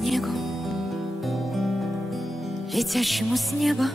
снегу, летящему с неба,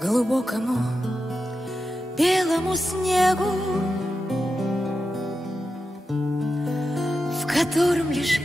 глубокому белому снегу, в котором лежит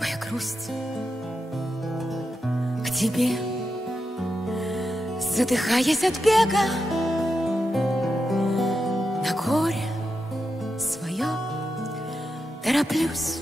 моя грусть к тебе, задыхаясь от бега на горе тороплюсь.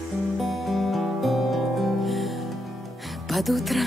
Под утро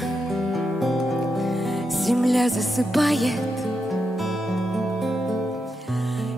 земля засыпает.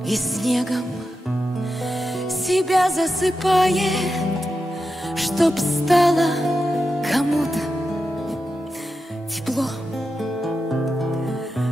И снегом себя засыпает, чтоб стало кому-то тепло.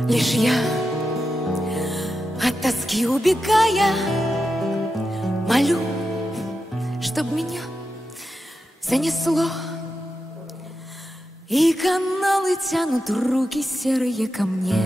Лишь я от тоски убегая молю, чтоб меня занесло. И каналы тянут руки серые ко мне.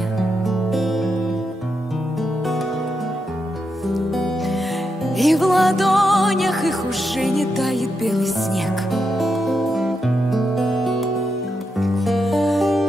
И в ладонях их уже не тает белый снег.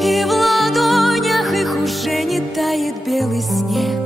И в ладонях их уже не тает белый снег.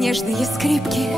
Нежные скрипки,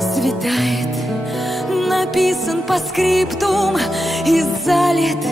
светает, написан по скриптум и залит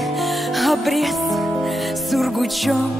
обрез сургучом.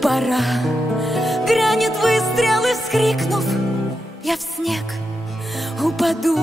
Пора грянет выстрел и вскрикнув, я в снег упаду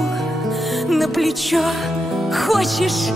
на плечо. Хочешь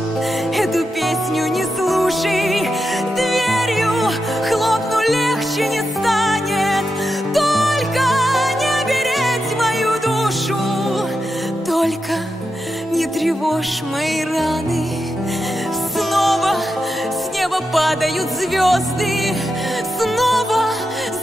эту песню не слушай, с неба падают звезды, снова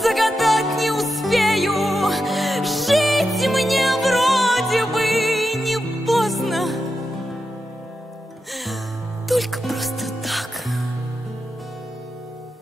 загадать не успею. Жить мне вроде бы не поздно, только просто так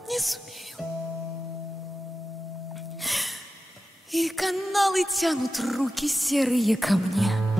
не сумею. И каналы тянут руки серые ко мне.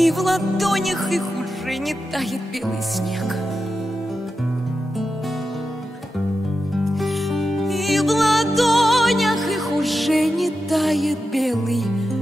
И в ладонях их уже не тает белый снег. И в ладонях их уже не тает белый снег